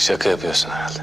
Şaka yapıyorsun herhalde.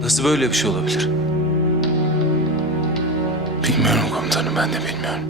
Nasıl böyle bir şey olabilir? Bilmiyorum komutanım ben de bilmiyorum.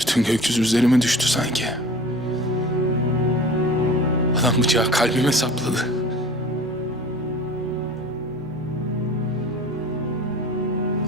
Bütün gökyüzü üzerime düştü sanki. Adam bıçağı kalbime sapladı.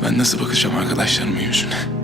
Ben nasıl bakacağım arkadaşlarımın yüzüne?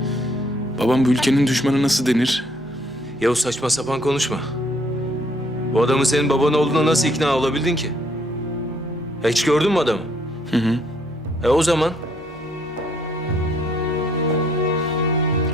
Babam bu ülkenin düşmanı nasıl denir? Yavuz saçma sapan konuşma. Bu adamın senin baban olduğuna nasıl ikna olabildin ki? Ya hiç gördün mü adamı? Hı hı. E o zaman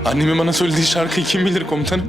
Annemin bana söylediği şarkıyı kim bilir komutanım?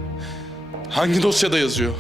Hangi dosyada yazıyor?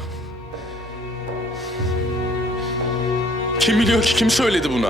Kim biliyor ki kim söyledi buna?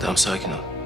Tamam sakin ol.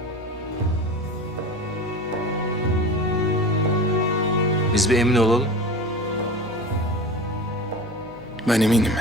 Biz bir emin olalım. Ben eminim.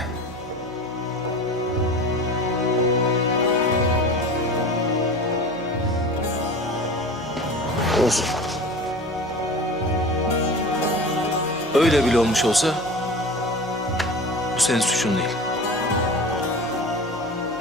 Olsun. Öyle bile olmuş olsa bu senin suçun değil.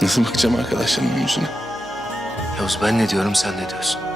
Nasıl bakacağım arkadaşlarımın yüzüne? Yavuz ben ne diyorum sen ne diyorsun?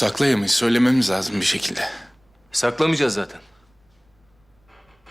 Saklayamayız. Söylememiz lazım bir şekilde. Saklamayacağız zaten.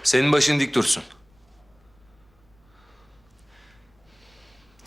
Senin başın dik dursun.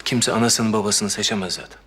Kimse anasını babasını seçemez zaten.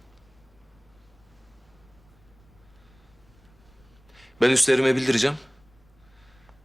Ben üstlerime bildireceğim.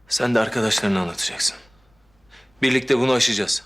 Sen de arkadaşlarına anlatacaksın. Birlikte bunu aşacağız.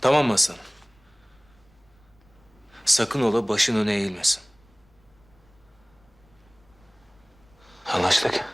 Tamam mı aslanım? Sakın ola başın öne eğilmesin. Anlaştık.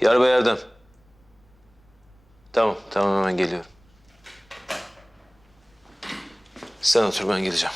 Yarbay Erdem. Tamam, tamam hemen geliyorum. Sen otur ben geleceğim.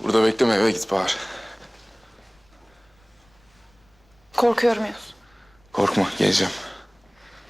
Burada bekleme eve git Bahar. Korkuyorum Yavuz. Korkma geleceğim.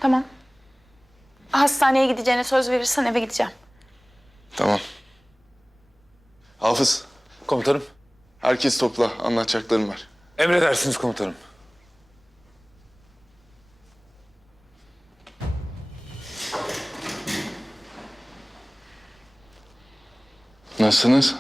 Tamam. Hastaneye gideceğine söz verirsen eve gideceğim. Tamam. Hafız Komutanım. herkes topla anlatacaklarım var. Emredersiniz komutanım. Nasılsınız?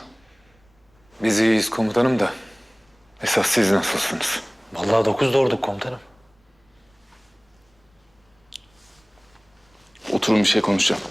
Biz iyiyiz komutanım da. Esas siz nasılsınız? Vallahi dokuz doğurduk komutanım. Oturun bir şey konuşacağım.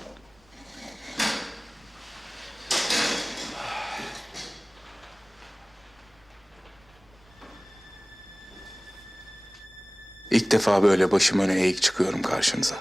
İlk defa böyle başım öne eğik çıkıyorum karşınıza.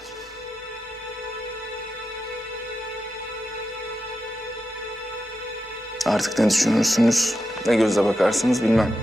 Artık ne düşünürsünüz, ne gözle bakarsınız bilmem.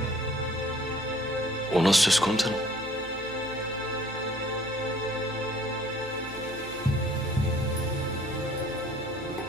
Nasıl söz komutanım?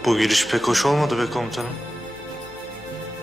Bu giriş pek hoş olmadı be komutanım.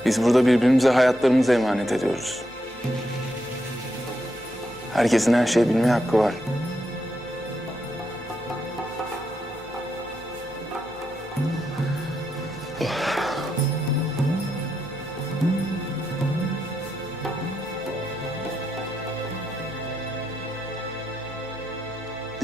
Biz burada birbirimize hayatlarımızı emanet ediyoruz. Herkesin her şeyi bilmeye hakkı var.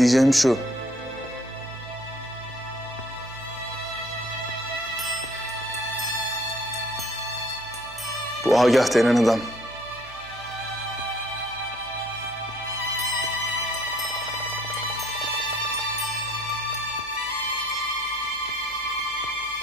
Diyeceğim şu. Bu Agah denen adam.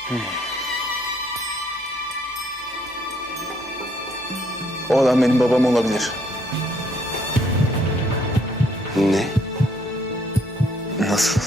Hmm. O adam benim babam olabilir. Ne? Nasıl?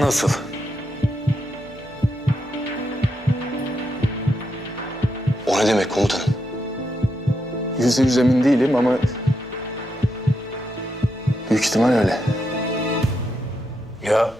Nasıl? O ne demek komutanım? Yüzde yüz emin değilim ama... Büyük ihtimal öyle. Ya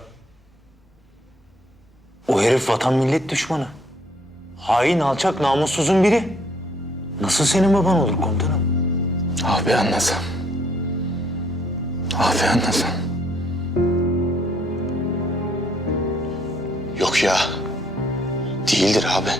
o herif vatan millet düşmanı. Hain, alçak, namussuzun biri. Nasıl senin baban olur komutanım? Ah be anlasam. Ah be anlasam. Yok ya. Değildir abi.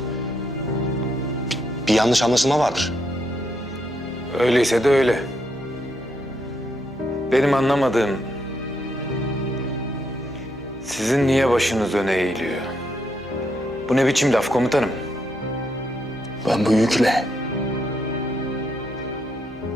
Bir yanlış anlaşılma vardır. Öyleyse de öyle. Benim anlamadığım... Sizin niye başınız öne eğiliyor? Bu ne biçim laf komutanım? Ben bu yükle,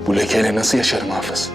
bu lekeyle nasıl yaşarım Hafız?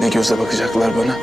Ne göze bakacaklar bana?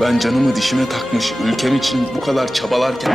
Ben canımı dişime takmış, ülkem için bu kadar çabalarken...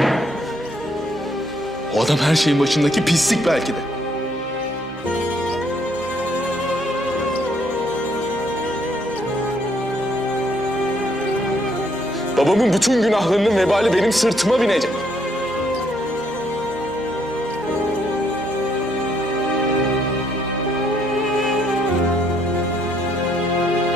O adam her şeyin başındaki pislik belki de. Babamın bütün günahlarının vebali benim sırtıma binecek.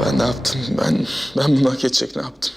Ben ne yaptım? Ben ben bunu hak edecek ne yaptım?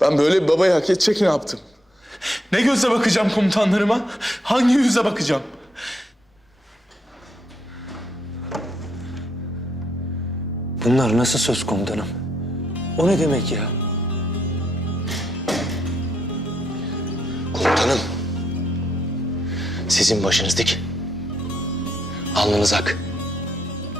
Ben böyle bir babayı hak edecek ne yaptım? Ne gözle bakacağım komutanlarıma? Hangi yüzle bakacağım? Bunlar nasıl söz komutanım? O ne demek ya? Komutanım. Sizin başınız dik. Alnınız ak.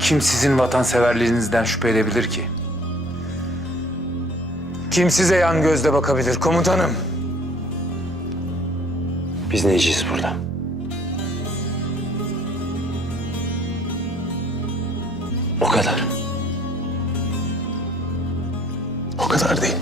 Kim sizin vatanseverliğinizden şüphe edebilir ki? Kim size yan gözle bakabilir komutanım? Biz neyiciyiz burada? O kadar. O kadar değil.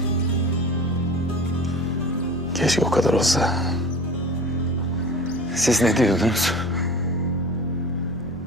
Keşke o kadar olsa. Siz ne diyordunuz?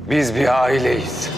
Biz bir aileyiz.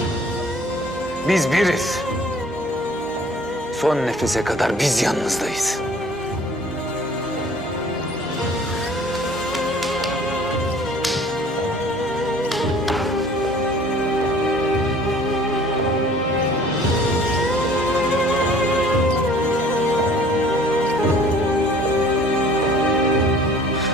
Biz biriz. Son nefese kadar biz yanınızdayız.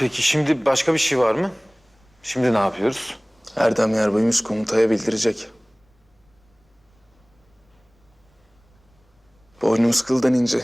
Peki şimdi başka bir şey var mı? Şimdi ne yapıyoruz? Erdem Yarbayımız komutaya bildirecek. Boynumuz kıldan ince.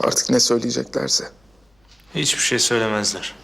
Artık ne söyleyeceklerse. Hiçbir şey söylemezler.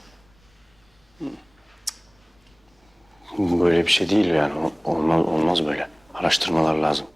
Böyle bir şey değil yani. O- Olmaz, olmaz böyle. Araştırmalar lazım.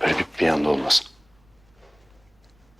Böyle bir, bir anda olmaz.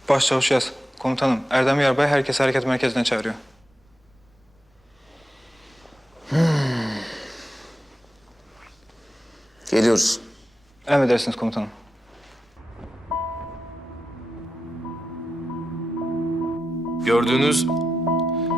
Başçavuş yaz. Komutanım Erdem Yarbay herkes hareket merkezine çağırıyor. Geliyoruz. Emredersiniz komutanım. Gördüğünüz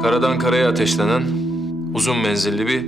karadan karaya ateşlenen uzun menzilli bir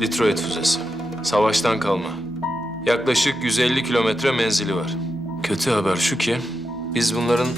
Detroit füzesi. Savaştan kalma. Yaklaşık 150 kilometre menzili var. Kötü haber şu ki biz bunların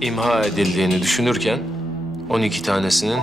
imha edildiğini düşünürken 12 tanesinin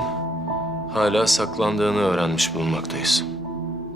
hala saklandığını öğrenmiş bulunmaktayız.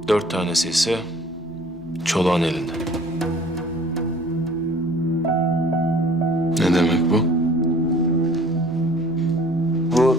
Dört tanesi ise çolağın elinde. Ne demek bu? Bu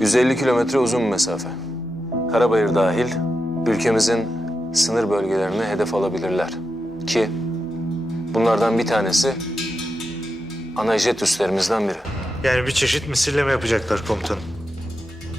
150 kilometre uzun bir mesafe. Karabayır dahil ülkemizin sınır bölgelerini hedef alabilirler. Ki bunlardan bir tanesi ana jet üslerimizden biri. Yani bir çeşit misilleme yapacaklar komutanım.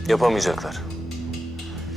Yapamayacaklar.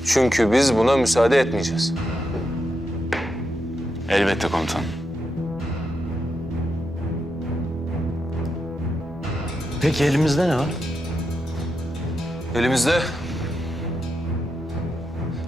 Çünkü biz buna müsaade etmeyeceğiz. Elbette komutan. Peki elimizde ne var? Elimizde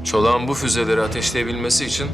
Çolak'ın bu füzeleri ateşleyebilmesi için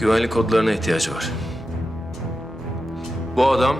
güvenlik kodlarına ihtiyacı var. Bu adam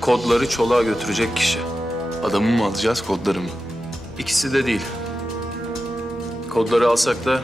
kodları Çolak'a götürecek kişi. Adamı mı alacağız kodları mı? İkisi de değil. Kodları alsak da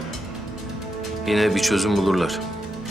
yine bir çözüm bulurlar.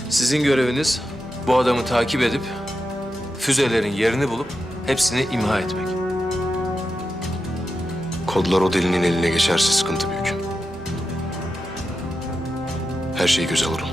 Sizin göreviniz bu adamı takip edip füzelerin yerini bulup hepsini imha etmek. Kodlar o delinin eline geçerse sıkıntı büyük. Her şeyi göze alırım.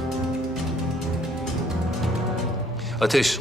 Ateş,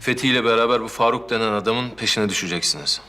Fethi ile beraber bu Faruk denen adamın peşine düşeceksiniz.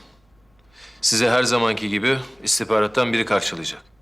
Size her zamanki gibi istihbarattan biri karşılayacak.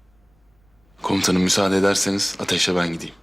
Komutanım müsaade ederseniz ateşe ben gideyim.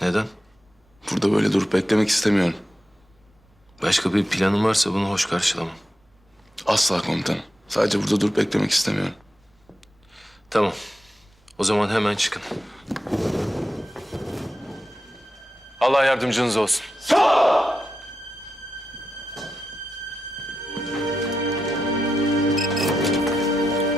Neden? Burada böyle durup beklemek istemiyorum. Başka bir planın varsa bunu hoş karşılamam. Asla komutanım. Sadece burada durup beklemek istemiyorum. Tamam. O zaman hemen çıkın. Allah yardımcınız olsun. Gel.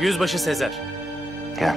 Yüzbaşı Sezer. Gel.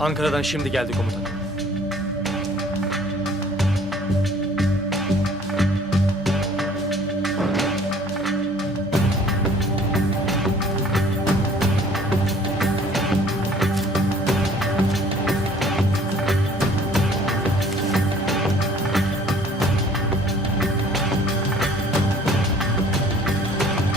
Ankara'dan şimdi geldi komutan.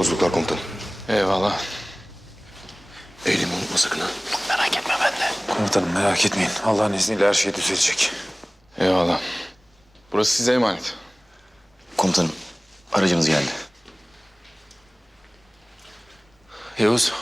Yolculuklar komutanım. Eyvallah. Eylemi unutma sakın ha. Merak etme ben de. Komutanım merak etmeyin. Allah'ın izniyle her şey düzelecek. Eyvallah. Burası size emanet. Komutanım, aracınız geldi. Yavuz.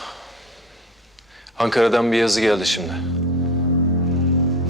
Ankara'dan bir yazı geldi şimdi.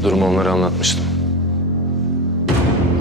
Durumu onlara anlatmıştım.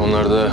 Onlar da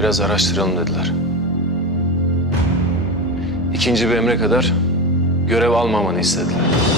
biraz araştıralım dediler. İkinci bir emre kadar görev almamanı istediler.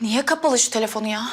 Niye kapalı şu telefonu ya?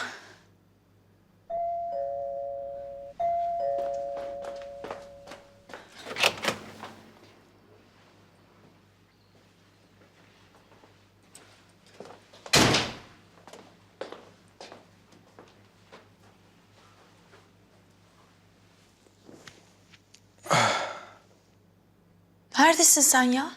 Neredesin sen ya?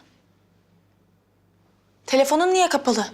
Telefonun niye kapalı?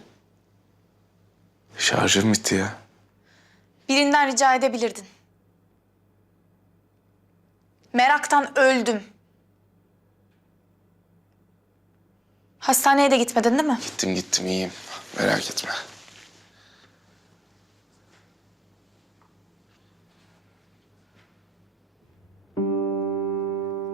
Şarjım bitti ya. Birinden rica edebilirdin. Meraktan öldüm. Hastaneye de gitmedin değil mi? Gittim gittim iyiyim. Merak etme.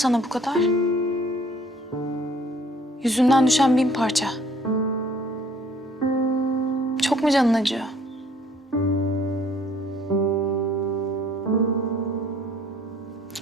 Sana bu kadar? Yüzünden düşen bin parça. Çok mu canın acıyor?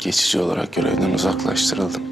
Geçici olarak görevden uzaklaştırıldım.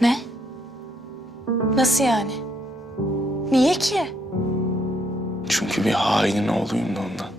Ne? Nasıl yani? Niye ki? Çünkü bir hainin oğluyum da ondan.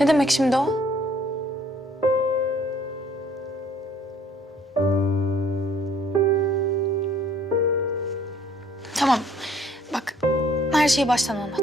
Ne demek şimdi o? Her şeyi baştan anlat.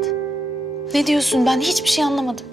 Ne diyorsun? Ben hiçbir şey anlamadım.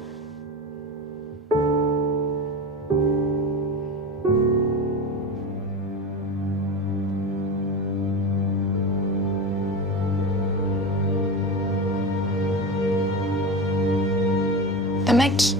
Demek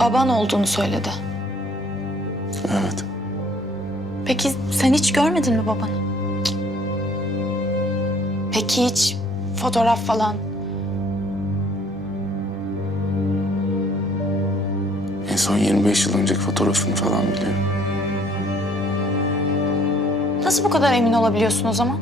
baban olduğunu söyledi. Evet. Peki sen hiç görmedin mi babanı? Peki hiç fotoğraf falan? En son 25 yıl önceki fotoğrafını falan biliyorum. Nasıl bu kadar emin olabiliyorsun o zaman?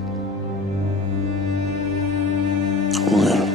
Oluyorum.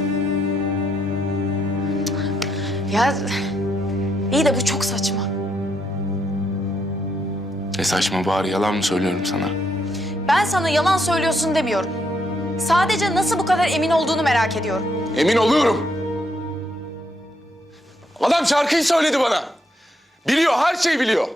Ya iyi de bu çok saçma. E saçma bari yalan mı söylüyorum sana? Ben sana yalan söylüyorsun demiyorum. Sadece nasıl bu kadar emin olduğunu merak ediyorum. Emin oluyorum. Adam şarkıyı söyledi bana. Biliyor, her şeyi biliyor.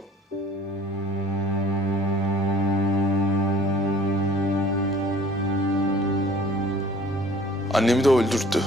Annemi de öldürttü.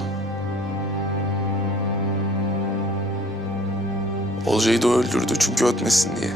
Olcay'ı da öldürdü çünkü ötmesin diye.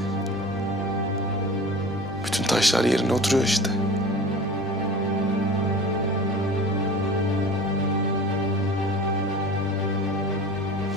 Bütün taşlar yerine oturuyor işte.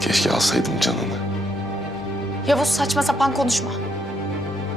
Keşke alsaydım canını. Yavuz saçma sapan konuşma.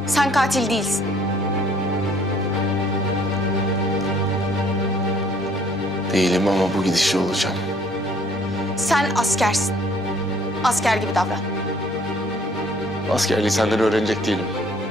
Sen katil değilsin. Değilim ama bu gidişle olacağım. Sen askersin. Asker gibi davran. Askerliği senden öğrenecek değilim.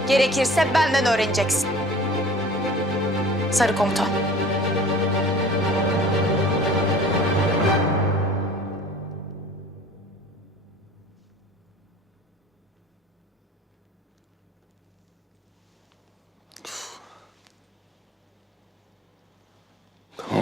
Gerekirse benden öğreneceksin. Sarı komutan.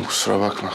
Kusura bakma.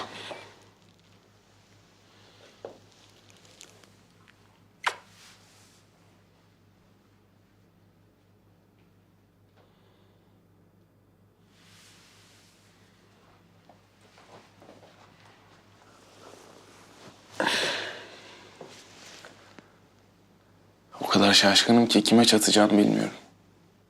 O kadar şaşkınım ki kime çatacağım bilmiyorum.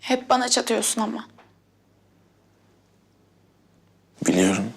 Hep bana çatıyorsun ama. Biliyorum.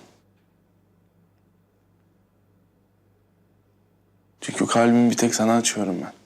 Çünkü kalbimi bir tek sana açıyorum ben.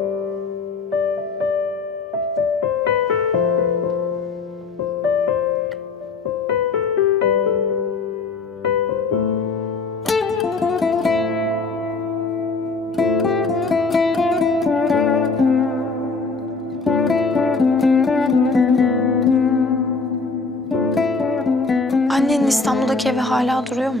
İstanbul'daki evi hala duruyor mu?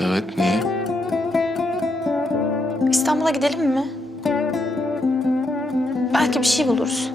Evet, niye? İstanbul'a gidelim mi? Belki bir şey buluruz.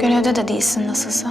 Görevde de değilsin nasılsa.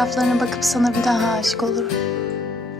Fotoğraflarına bakıp sana bir daha aşık olurum.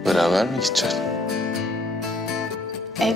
Beraber mi gideceğiz? E,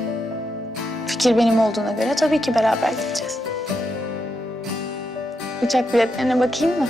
fikir benim olduğuna göre tabii ki beraber gideceğiz. Uçak biletlerine bakayım mı?